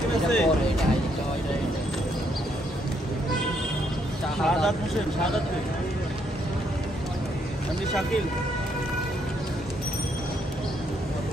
ঠিক আছে শাহাদাত হোসেন শাহাদাত কে এমনি শাকিল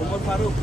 ওমর ফারুক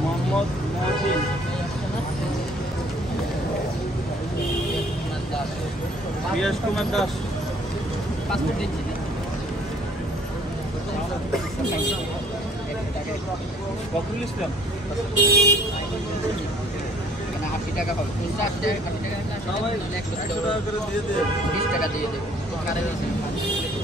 মোহাম্মদ মহসিন পিয়াস কুমার দাস পাসপোর্ট দিচ্ছি ফখরুল আশি টাকা হবে খুচরা আশি টাকা আশি টাকা টাকা করে দিয়ে দেন দিয়ে দেবো কারে হয়েছে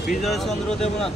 বিজয় দেবনাথ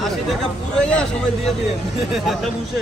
আশি টাকা পুরাই সবাই দিয়ে দিন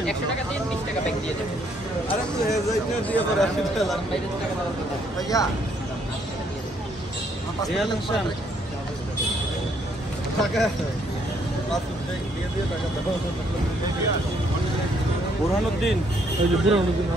একশো টাকা দিয়ে বিশ টাকা ব্যাগ দিয়ে দেবো আরে দিয়ে পরে আশি টাকা লাগবে টাকা দেওয়ার কথা भैया রিয়াল হোসেন টাকা দিয়ে দিয়ে টাকা দাও বুরহানুদ্দিন। ওই যে বুরহানুদ্দিন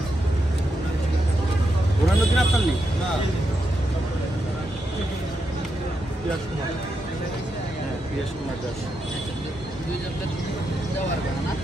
বুরহানুদ্দিন আপনার নেই না। পিয়াস কুমার। হ্যাঁ পিয়াস কুমার দাস।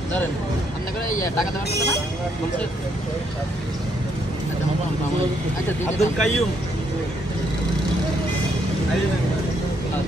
ধরেন আপনাকে এই টাকা দেওয়ার কথা না? বলছে। আচ্ছা দুইজন- আব্দুল কাইয়ুম। হ্যাঁ,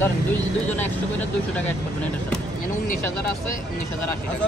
ধরেন দুই দুইজনে একশো করে দুইশো টাকা অ্যাড করবেন এটার সাথে। এখানে উনিশ হাজার আছে উনিশ হাজার আশি টাকা।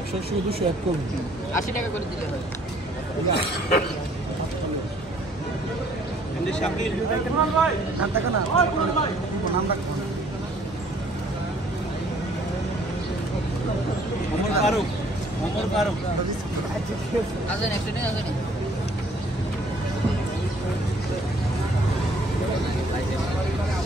একশো দুশো আশি টাকা করে দিলে হয় ফারুক ওমর ফারুক। আসেন একশো নেই আসেন।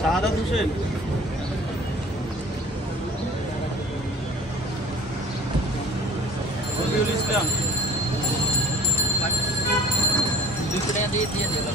শাহাদাত হোসেন। রবিউল ইসলাম। দুইশো টাকা দিয়ে দিয়ে দিল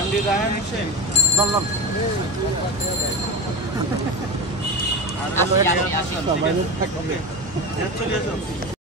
এমডি রায়হান হোসেন। আশি ওকে চলে আসো।